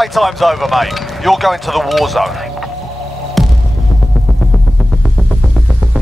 Playtime's over, mate. You're going to the war zone.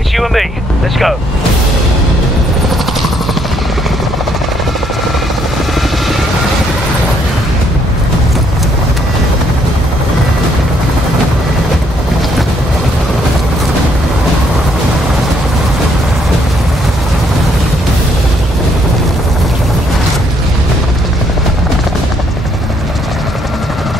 It's you and me. Let's go.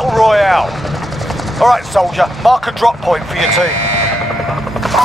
Battle Royale. All right, soldier, mark a drop point for your team.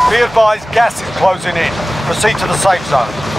Be advised, gas is closing in. Proceed to the safe zone.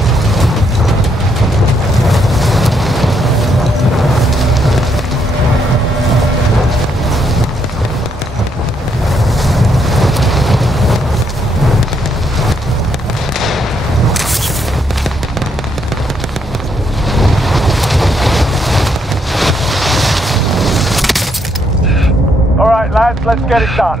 Lads, let's get it done.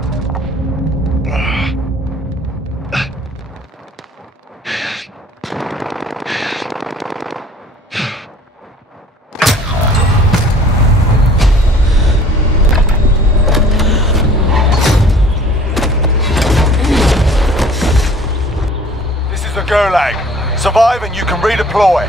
This is the Gulag. Survive and you can redeploy.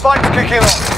Fight's kicking off.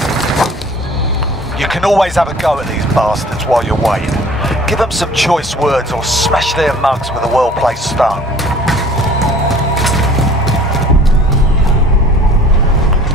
You can always have a go at these bastards while you're waiting. Give them some choice words or smash their mugs with a well-placed stun.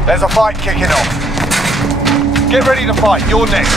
There's a fight kicking off. Get ready to fight. You're next.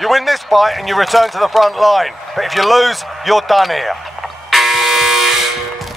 You win this fight and you return to the front line. But if you lose, you're done here.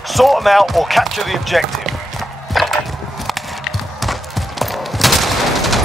Sort them out or capture the objective.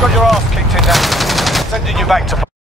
Got your ass kicked in there. Sending you back to...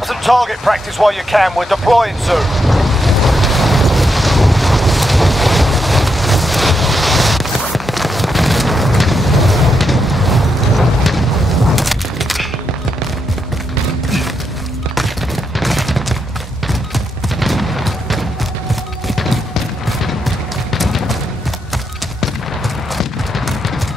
Grab some target practice while you can. We're deploying soon.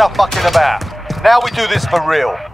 enough about. Now we do this for real.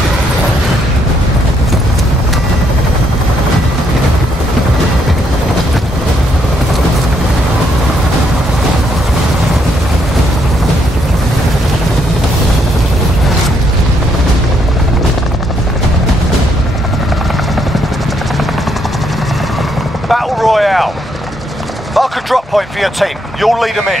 For your team. You'll lead them in.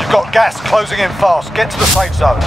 You've got gas closing in fast. Get to the safe zone.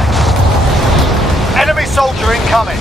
Enemy soldier incoming.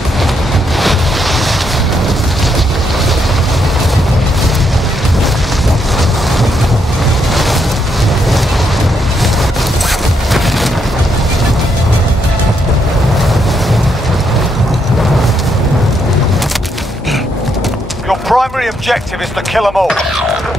Your primary objective is to kill them all.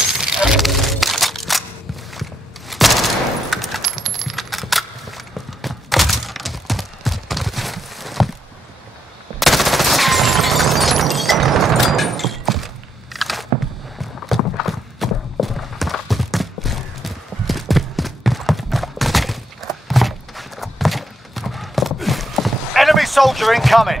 Soldier incoming.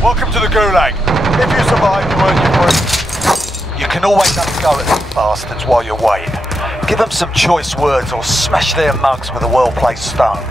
Welcome to the Gulag. If you survive, you earn your. You can always have go at these bastards while you're waiting. Give them some choice words or smash their mugs with a well-placed stone.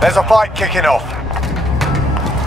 There's a fight kicking off.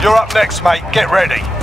You're up next, mate. Get ready.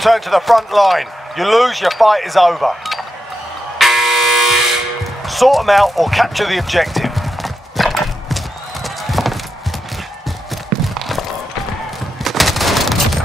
Return to the front line. You lose, your fight is over. Sort them out or capture the objective.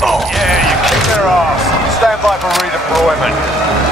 Oh. Yeah, you kick their ass. Stand by for redeployment.